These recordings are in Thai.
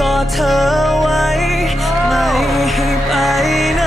กอดเธอไว้ ไม่ให้ไปไหน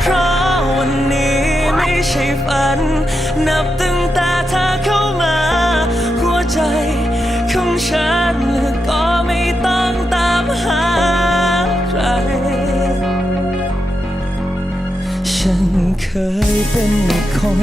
เพราะวันนี้ไม่ใช่ฝัน นับตั้งแต่เธอเข้ามา หัวใจของฉันก็ไม่ต้องตามหาใคร ฉันเคยเป็นคน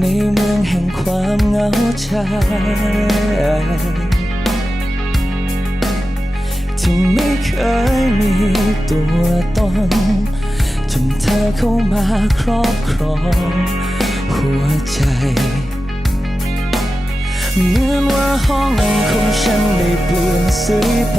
ในเมืองแห่งความเหงาใจ ที่ไม่เคยมีตัวตน จนเธอเข้ามาครอบครองหัวใจ เหมือนว่าห้องของฉันได้เปลี่ยนสีไป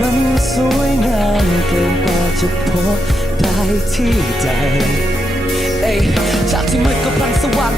มันสวยงามเกินกว่าจะพบได้ที่ใดเอ้ยจากที่มืดก็พลัง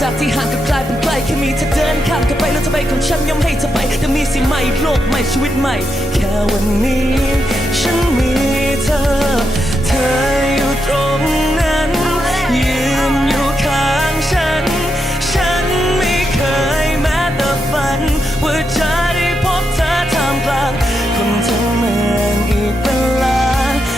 จากที่ห่างก็กลายเป็นใกล้แค่มีเธอเดินข้ามกันไปแล้วจะไปของฉันยอมให้เธอไปแต่มีสิ่งใหม่โลกใหม่ชีวิตใหม่ แค่วันนี้ ฉันมีเธอ เธอ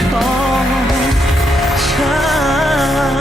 ครอบครองฉัน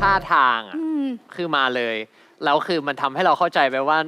ท่าทางอะ คือมาเลย แล้วคือมันทำให้เราเข้าใจไปว่า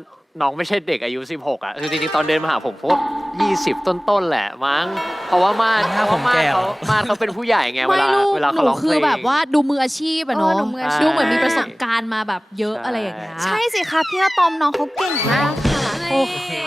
น้องไม่ใช่เด็กอายุ 16 อะ คือจริงๆ ตอนเดินมาหาผมผม20 ต้นๆ แหละ มั้ง เพราะว่ามาดหน้าเพราะว่ามาผมแก่ดเหรเขาอมาดเขาเป็นผู้ใหญ่ไง เวไม่ลาลูกเวลาหเขานูร้องเพคืลองแบบว่าดูมืออาชีพอะเออเนาะหนูมืออาชีพดูเหมือนมีประสบการณ์มาแบบเยอะอะไรอย่างเงี้ย ใช่สิคะพี่อะตอมน้องเขาเก่งมากค่ะ โอ้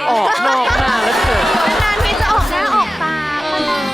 ออกนอกหน้าแล้วเกิดนานๆที่จะออกหน้าออกตามันมัน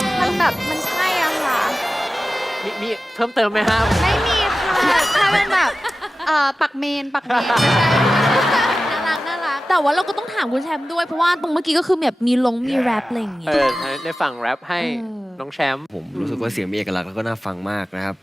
แบบมันใช่อะค่ะ มีมีเพิ่มเติมไหมฮะไม่มีค่ะถ้าเป็นแบบเอ่อปักเมนปักเมนไม่ใช่น่ารักน่ารัก แต่ว่าเราก็ต้องถามคุณแชมป์ด้วยเพราะว่าตรงเมื่อกี้ก็คือแบบมีลงมีแรปอะไรอย่างเงี้เอยอในฝั่งแรปให้เออ น้องแชมป์ผมรู้สึกว่าเสียงมีเอกลักษณ์แล้วก็น่าฟังมากนะครับ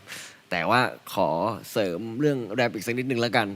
แต่ว่าขอเสริมเรื่องแรปอีกสักนิดนึงแล้วกัน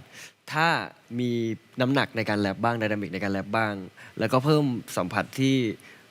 ถ้ามีน้ำหนักในการแรปบ้างไดนามิกในการแรปบ้าง แล้วก็เพิ่มสัมผัสที่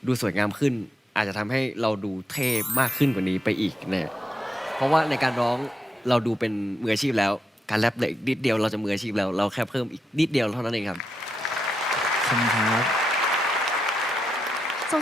ดูสวยงามขึ้น อาจจะทำให้เราดูเท่มากขึ้นกว่านี้ไปอีกเนี่ยเพราะว่าในการร้องเราดูเป็นมืออาชีพแล้ว การแรปเหลืออีกนิดเดียวเราจะมืออาชีพแล้ว เราแค่เพิ่มอีกนิดเดียวเท่านั้นเองครับขอบคุณครับ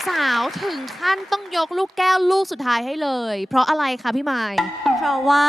สาวๆ ถึงขั้นต้องยกลูกแก้วลูกสุดท้ายให้เลย เพราะอะไรคะพี่ไมายเพราะว่า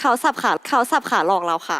เขาสับขาเขาสับขาหลอกเราค่ะ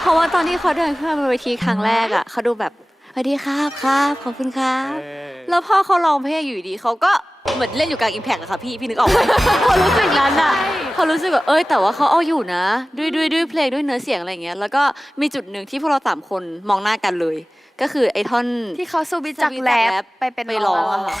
เพราะว่าตอนที่เขาเดินขึ้นมาบนเวทีครั้งแรกอะเขาดูแบบ สวัสดีครับครับขอบคุณครับเออแล้วพอเขาร้องเพลงอยู่ดีเขาก็เหมือนเล่นอยู่กลางอิมแพกอะค่ะพี่พี่นึกออกไหมพอรู้สึกนั้นอะพอรู้สึกแบบเอ้ยแต่ว่าเขาเอาอยู่นะ ด้วยด้วยด้วยเพลงด้วยเนื้อเสียงอะไรอย่างเงี้ยแล้วก็มีจุดหนึ่งที่พวกเราสามคนมองหน้ากันเลย ก็คือไอ้ท่อนที่เขาสูบิจากแรปไปเป็นไปร้องอะค่ะ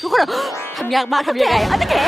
ทุกคนแบบทำยากมากทำยังไงอะตะเก๋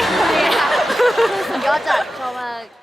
สุดยอดจัดชอบมาก